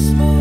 small